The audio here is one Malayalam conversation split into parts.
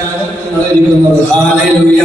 ജ്ഞാനം എന്നായിരിക്കുന്നത് ഹാലയിലുയ്യ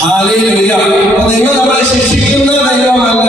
ഹാലയിലുയ്യ അപ്പൊ നിങ്ങൾ നമ്മളെ ശിക്ഷിക്കുന്ന ദൈവമല്ല.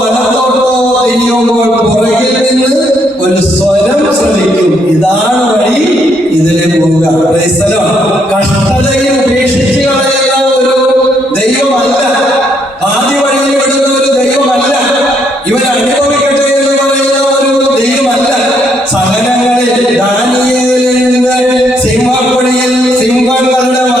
కూడా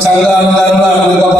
ചങ്ക് അന്നതാണ്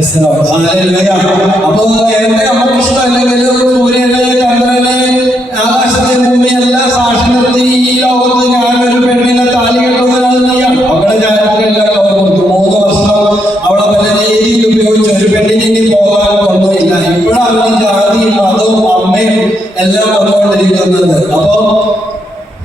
ഇഷ്ടമല്ല അപ്പോ നേരത്തെ നമുക്ക് ഇഷ്ടമല്ലെങ്കിൽ സൂര്യനെ ചന്ദ്രനെ ആകാശത്തെ ഭൂമി സാക്ഷി നിർത്തി ഈ ലോകത്ത് ഞാൻ ഒരു പെണ്ണിനെ താലി കെട്ടുന്നതാണ് അവിടെ ഞാനില്ല കൊടുത്തു. മൂന്ന് വർഷം അവിടെ പല രീതിയിൽ ഉപയോഗിച്ച് ഒരു പെണ്ണിനെ പോകാൻ ഒന്നുമില്ല ഇവിടെ അവന് ജാതി മതവും അമ്മയും എല്ലാം വന്നുകൊണ്ടിരിക്കുന്നത്. അപ്പോ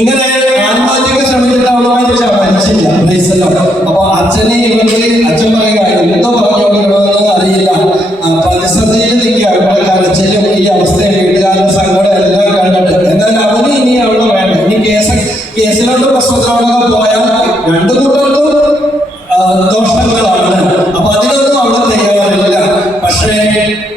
ഇങ്ങനെ ആത്മാജിക്ക് ശ്രമിച്ചിട്ട് അവളെ മരിച്ച മരിച്ചില്ല. അപ്പൊ അച്ഛനെ ഇവരുടെ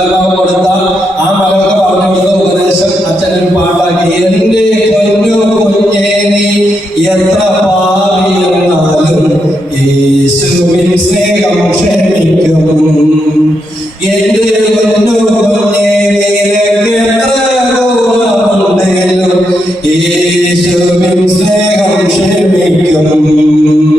அல்லாஹ் கொடுத்தால்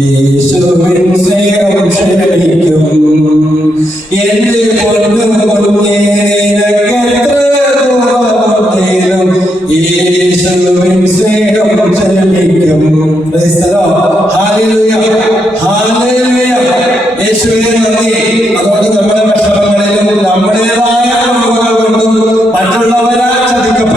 e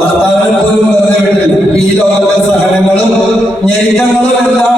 ഭർത്താവിനെ പോലും വെറുതെ വിടില്ല ഈ ലോകത്തെ സഹനങ്ങളും ഞെരുക്കങ്ങളും എല്ലാം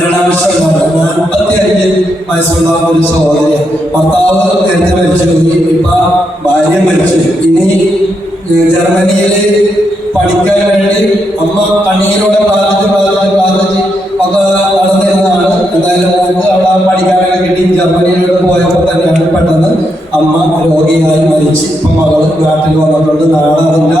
പഠിക്കാൻ വേണ്ടി അമ്മ കണ്ണീരോടെ പ്രാർത്ഥിച്ച് പ്രാർത്ഥിച്ച് പ്രാർത്ഥിച്ച് ഒക്കെ നടന്നിരുന്നതാണ്. എന്തായാലും നമുക്ക് അവിടെ പഠിക്കാനൊക്കെ കിട്ടി. ജർമ്മനിയിലൂടെ പോയപ്പോൾ തന്നെയാണ് പെട്ടെന്ന് അമ്മ രോഗിയായി മരിച്ച്. ഇപ്പം മകൾ നാട്ടിൽ വന്നിട്ടുണ്ട്. നാളെ അതിന്റെ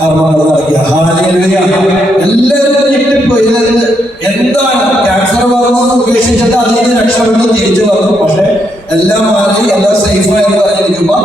കർമ്മങ്ങൾ നടക്കുക ഹാലിയ എല്ലാവരും ഞെട്ടിപ്പോയി. എന്താണ്? ക്യാൻസർ വന്നു ഉപേക്ഷിച്ചിട്ട് അതിൽ നിന്ന് രക്ഷപ്പെട്ട് തിരിച്ചു വന്നു. പക്ഷെ എല്ലാം മാറി എല്ലാം സേഫായി പറഞ്ഞിരിക്കുമ്പോൾ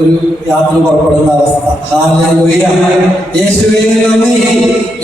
ഒരു യാത്ര പുറപ്പെടുന്ന അവസ്ഥ. യേശുവേ നന്ദി.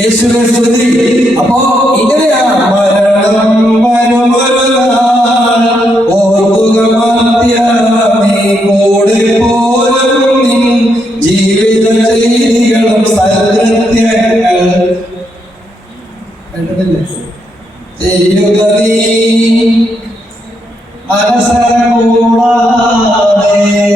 യേശുവേ സ്തുതി. അപ്പോ ഇങ്ങനെയാണ് മരണം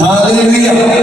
ഹാലയില്ല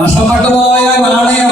നഷ്ടപ്പെട്ടു നാണയം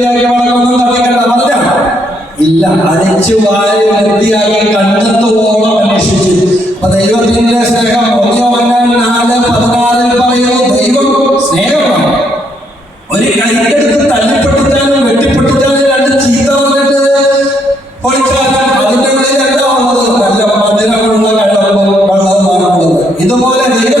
ഇതുപോലെ ദൈവ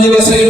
പറഞ്ഞ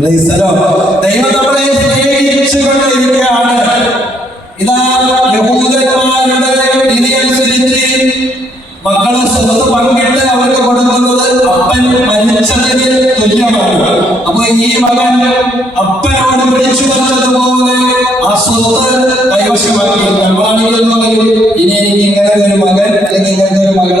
സ്വത്ത് കൈവശമാക്കി നിർമ്മാണിക്കുന്നുണ്ടെങ്കിൽ ഇനി എനിക്ക് ഇങ്ങനത്തെ ഒരു മകൻ അല്ലെങ്കിൽ ഇങ്ങനത്തെ ഒരു മകൾ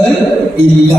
ഇല്ല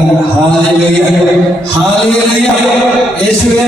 യേശുവേ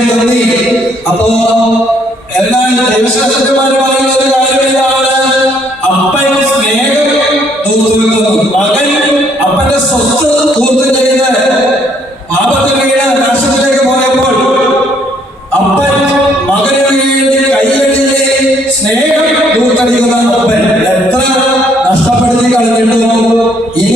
അപ്പോ എന്താണ് ദൈവശാസ്ത്രജ്ഞന്മാരുമായി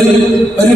ഒരു ഒരു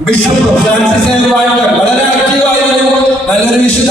ബിഷപ്പ് ഫ്രാൻസിസ് വളരെ ആക്റ്റീവായിരുന്നു നല്ലൊരു വിശുദ്ധ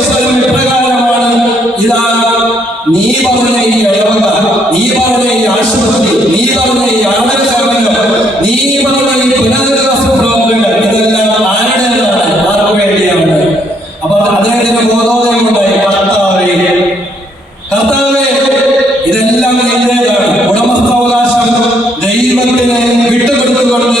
പെൺകുഞ്ഞിനെ വിട്ടുകൊടുത്തുകൊണ്ട്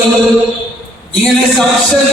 ഇങ്ങനെ സബ്സെൻ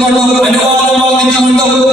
അനുവാദം വർദ്ധിച്ചുകൊണ്ടും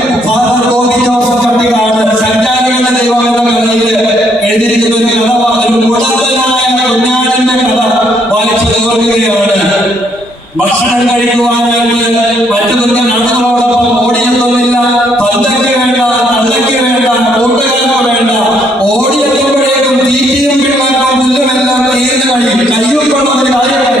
മലയാളി കയ്യൊപ്പം അതിന് കാര്യമായി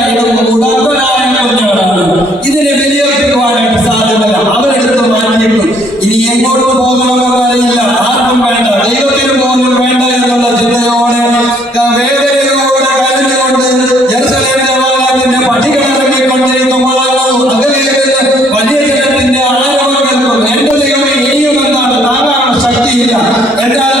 என்றால்